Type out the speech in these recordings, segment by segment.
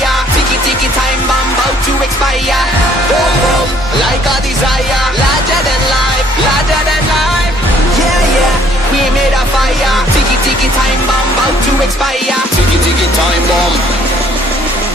tiki time bomb about to expire. Boom boom, like a desire, larger than life, larger than life. Yeah yeah, we made a fire. Tiki tiki time bomb about to expire. Tiki tiki time bomb.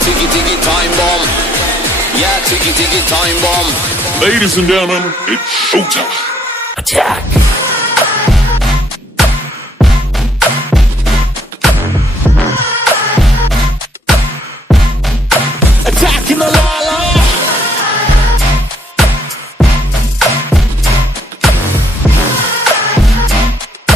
Tiki tiki time bomb. Yeah, tiki tiki time bomb. Ladies and gentlemen, it's showtime. Attack!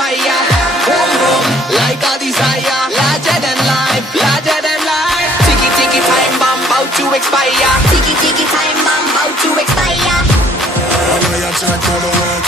Expire. Boom boom, like a desire, larger than life, larger than life. Tiki tiki time bomb about to expire. Tiki tiki time bomb about to expire. I all the world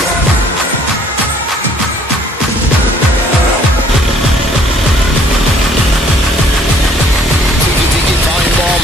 Tiki tiki time bomb.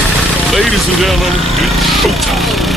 Ladies and gentlemen, it's showtime.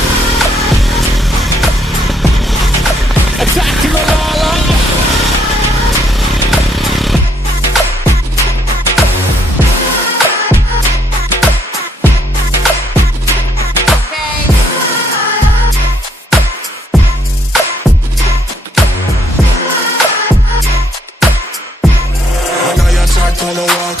Attack all